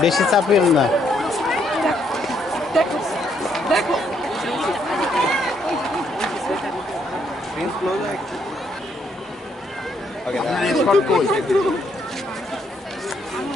বেশি চাপেন না?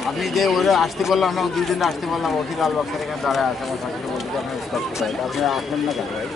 আপনি যে ওরা আসতে বললাম না দুই দিন আসতে বললাম অতি লাল বক্সের এখানে দাঁড়ায় আছে? আমার সাথে বলতে আপনার স্টক কোথায় আপনি আসবেন না কেন ভাই?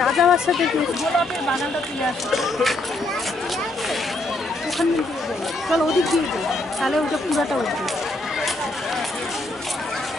রাজা বাসাতে কি গোলাপের বাগানটা তুলে আসো। ওখানে চলো ওদিক দিয়ে দেবো তাহলে ওটা পুরাটা উঠবে।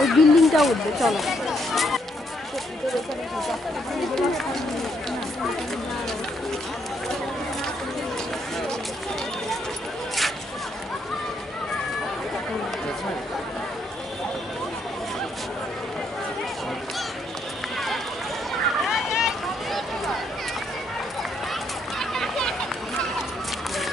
ওই বিল্ডিংটা উঠবে, চলো।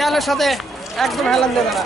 দেয়ালের সাথে একদম হেলান দেবে না।